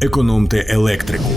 Економте електрику.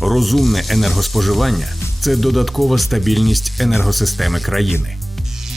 Розумне енергоспоживання це додаткова стабільність енергосистеми країни.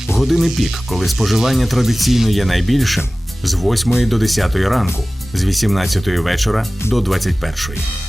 Години пік, коли споживання традиційно є найбільшим, з 8 до 10 ранку, з 18 вечора до 21.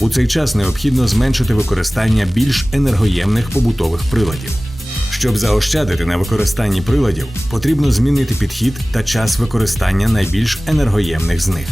У цей час необхідно зменшити використання більш енергоємних побутових приладів. Щоб заощадити на використанні приладів, потрібно змінити підхід та час використання найбільш енергоємних з них.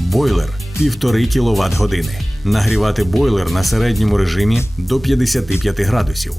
Бойлер 1,5 кВт години. Нагрівати бойлер на середньому режимі до 55 градусів.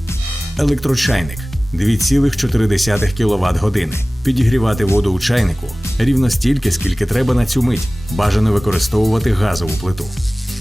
Електрочайник 2,4 кВт години. Підігрівати воду у чайнику рівно стільки, скільки треба на цю мить. Бажано використовувати газову плиту.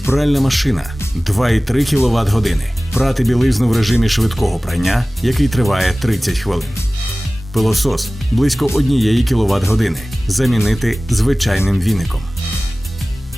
Пральна машина 2,3 кВт години. Прати білизну в режимі швидкого прання, який триває 30 хвилин. Пилосос близько 1 кВт години. Замінити звичайним віником.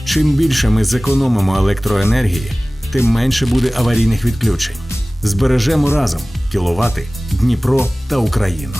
Чим більше ми зекономимо електроенергії, тим менше буде аварійних відключень. Збережемо разом кіловати, Дніпро та Україну.